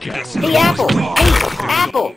Hey, Apple! Hey, Apple!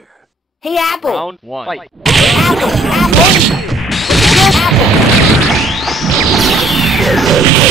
Hey, Apple! Round one. Fight. Apple! Apple! Apple! No,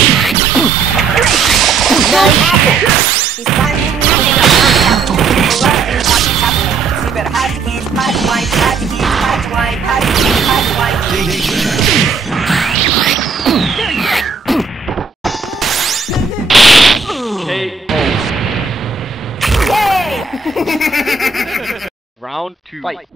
Round two. Fight.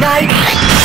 Nice!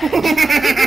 Lemon! K.O. Yay!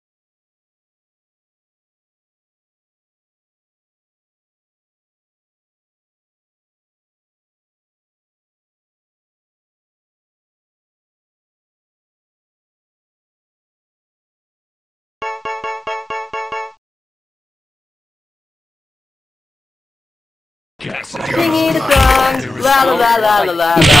Singing a song, la la la la la la la.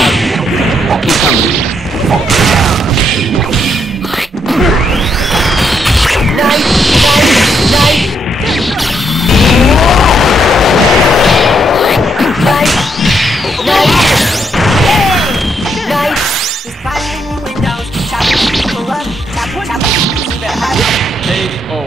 Nice, nice, nice. Nice, nice. Yay! Nice. He's climbing windows, to the left, tapping, tapping. You better hide K.O.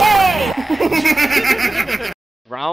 Yay!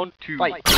Round two. Fight. Nice.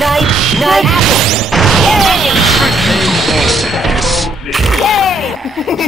Nice, nice. Apple. Yay!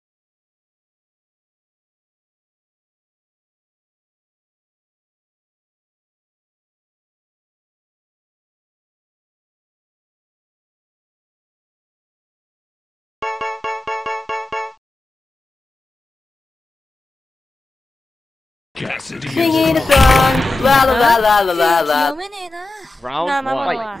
Singing a song, la la la la la la la. 読めねえな。Round one. おい。やっ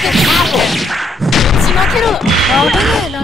てたぞ。ちまけろ。危ねえな。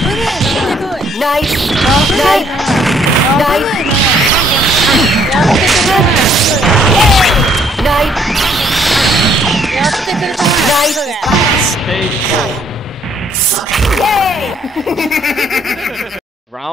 危ねえな。ナイス。ナイス。ナイス。やってくれ。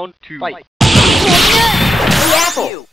round two. Fight. Apple.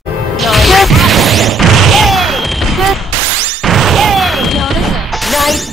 Nice.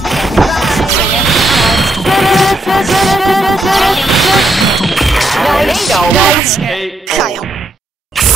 Nice. Nice. Kyle.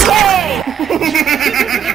Yay!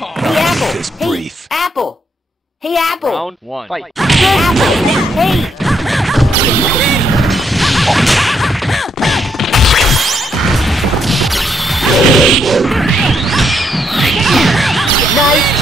Hey, Apple. This Hey, brief. Apple. Hey, Apple. Round one. Fight. Apple. Hey. Nice.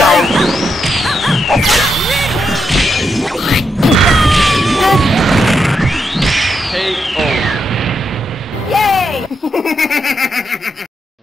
KO.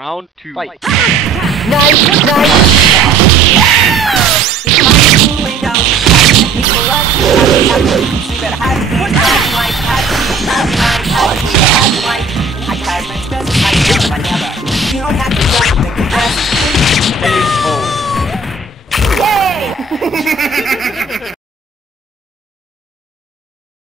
Round two. Fight. Nice, nice. cooling